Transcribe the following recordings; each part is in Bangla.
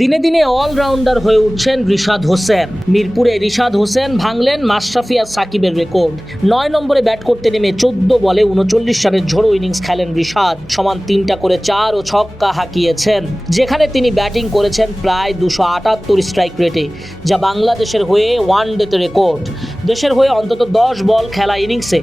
দিনে দিনে অলরাউন্ডার হয়ে উঠছেন রিশাদ হোসেন। মিরপুরে রিশাদ হোসেন ভাঙলেন মাশরাফি আর সাকিবের রেকর্ড নয় নম্বরে ব্যাট করতে নেমে চোদ্দ বলে উনচল্লিশ রানের ঝোড়ো ইনিংস খেলেন রিশাদ। সমান তিনটা করে চার ও ছক্কা হাঁকিয়েছেন, যেখানে তিনি ব্যাটিং করেছেন প্রায় দুশো আটাত্তর স্ট্রাইক রেটে যা বাংলাদেশের হয়ে ওয়ান ডেতে রেকর্ড দেশের হয়ে অন্তত দশ বল খেলা ইনিংসে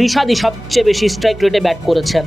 রিশাদই সবচেয়ে বেশি স্ট্রাইক রেটে ব্যাট করেছেন।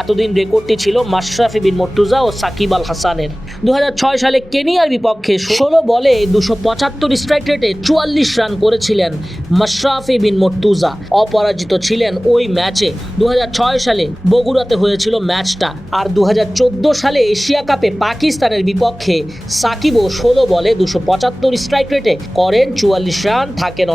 এতদিন রেকর্ডটি ছিল মাশরাফি বিন মর্তুজা ও সাকিব আল হাসানের। দু হাজার ছয় সালে কেনিয়ার বিপক্ষে ষোলো বলে দুশো পঁচাত্তর স্ট্রাইক রেটে চুয়াল্লিশ রান করেছিলেন মাশরাফি বিন মর্তুজা। অপরাজিত ছিলেন ওই ম্যাচে দু হাজার ছয় সালে বগুড়াতে হয়েছিল ম্যাচটা আর দু হাজার চোদ্দ সালে এশিয়া কাপে পাকিস্তানের বিপক্ষে সাকিবও ষোলো বলে দুশো পঁচাত্তর স্ট্রাইক রেটে করেন, চুয়াল্লিশ রান থাকেন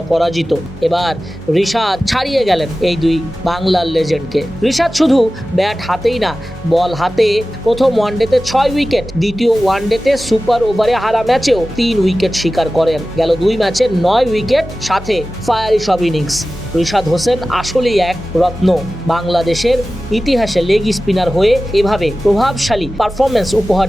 অপরাজিত। এবার রিশাদ ছাড়িয়ে গেলেন এই দুই বাংলার লেজেন্ডকে। রিশাদ শুধু ব্যাট হাতেই না, বল হাতে প্রথম ওয়ানডেতে ছয় উইকেট, দ্বিতীয় ওয়ানডেতে সুপার ওভারে হারা ম্যাচেও তিন উইকেট শিকার করেন। গেল দুই ম্যাচে নয় উইকেট, সাথে ফায়ারি সব ইনিংস। রিশাদ হোসেন আসলেই এক রত্ন। বাংলাদেশের ইতিহাসে লেগ স্পিনার হয়ে এভাবে প্রভাবশালী পারফরমেন্স উপহার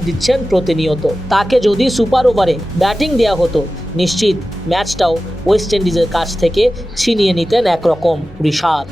দিচ্ছেন প্রতিনিয়ত। তাকে যদি সুপার ওভারে ব্যাটিং দেওয়া হতো, নিশ্চিত ম্যাচটাও ওয়েস্ট ইন্ডিজের কাছ থেকে ছিনিয়ে নিতেন একরকম রিশাদ।